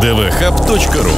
dvhub.ru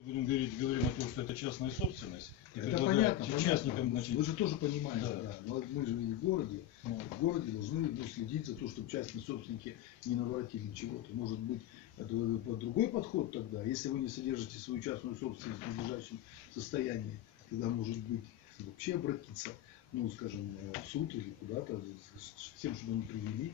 Будем говорить, говорим о том, что это частная собственность. и Это понятно, частникам, понятно. значит, Вы же тоже понимаете, Да. да. Но мы же не в городе. Ну. В городе должны следить за то, чтобы частные собственники не наворотили чего-то. Может быть, это другой подход тогда. Если вы не содержите свою частную собственность в надлежащем состоянии, тогда может быть вообще обратиться, ну, скажем, в суд или куда-то с с тем, чтобы они привели.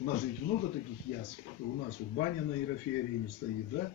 У нас ведь много таких язв. У нас вот баня на арене стоит, да?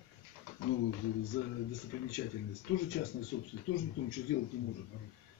Ну, за достопримечательность. Тоже частная собственность, тоже никто ничего сделать не может.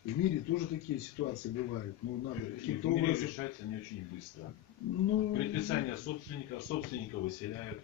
В мире тоже такие ситуации бывают. Ну, надо И каким-то образом. решается не очень быстро. Ну, Предписание собственника, собственника выселяют.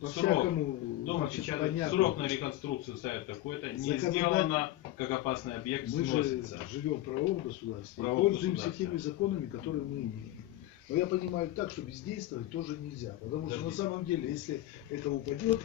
по Срок. всякому, Дом понятно. срок на реконструкцию ставят такой-то, не Законодатель- сделано, как опасный объект Мы же сносится. живем в правовом государстве, и Правовом пользуемся государстве. теми законами, которые мы имеем. Но я понимаю так, что бездействовать тоже нельзя. Потому что на самом деле, если это упадет,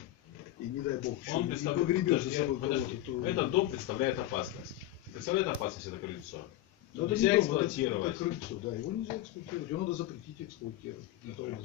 и не дай бог, Он не представляет, погребет за собой подожди. кого-то, то... Этот дом представляет опасность. Представляет опасность это крыльцо. Это Нельзя не дом, это- эксплуатировать. Это, крыльцо, да, его нельзя эксплуатировать, его надо запретить эксплуатировать. Это.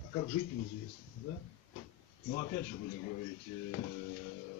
А как жить неизвестно, да? Ну опять же будем говорить, э,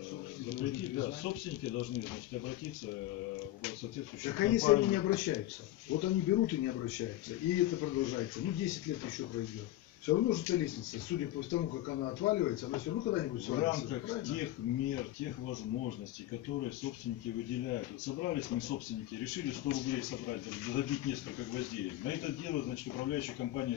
Собственники запретить, должны да, собственники должны значит, обратиться э, в соответствующую Так а если они не обращаются? Вот они берут и не обращаются, и это продолжается. Ну, 10 лет еще пройдет. Все равно же эта лестница, судя по тому, как она отваливается, она все равно когда-нибудь в рамках правильно? тех мер, тех возможностей, которые собственники выделяют. Вот собрались мы, собственники, решили 100 рублей собрать, забить несколько гвоздей. На это дело, значит, управляющая компания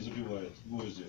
забивает гвозди.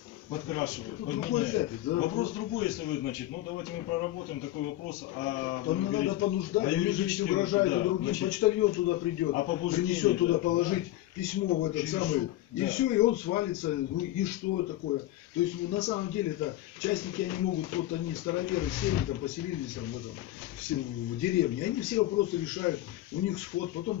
Подкрашивают, Тут другой подменяют. запись, да? Вопрос другой, если вы, значит, ну давайте мы проработаем такой вопрос, а Там надо понуждать, а люди юридически, угрожают да, и другим, значит, почтальон туда придет, А принесет туда да. положить письмо в этот Через самый, суд, и да. все, и он свалится, ну и что такое? То есть ну, на самом деле это частники, они могут, вот они староверы сели, там поселились там, в, этом, в, в деревне, они все вопросы решают, у них сход, потом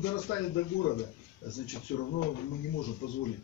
дорастает до города, а значит, все равно мы не можем позволить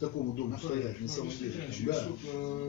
такому дому стоять, на самом деле. Да.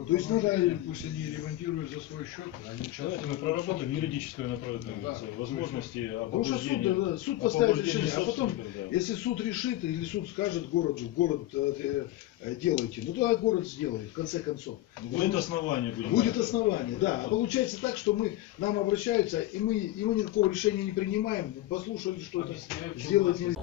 То есть надо- Пусть они ремонтируют за свой счет, а они часто... Давайте мы проработаем юридическое направление, Да. возможности Потому что суд, да, суд поставит решение, а потом, да. если суд решит, или суд скажет городу, город э, э, делайте, ну тогда город сделает, в конце концов. Будет основание. Будет говорить. основание, да. А получается так, что мы, нам обращаются, и мы, и мы никакого решения не принимаем, послушали, что это сделать нельзя.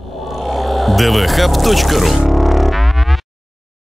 dvhub.ru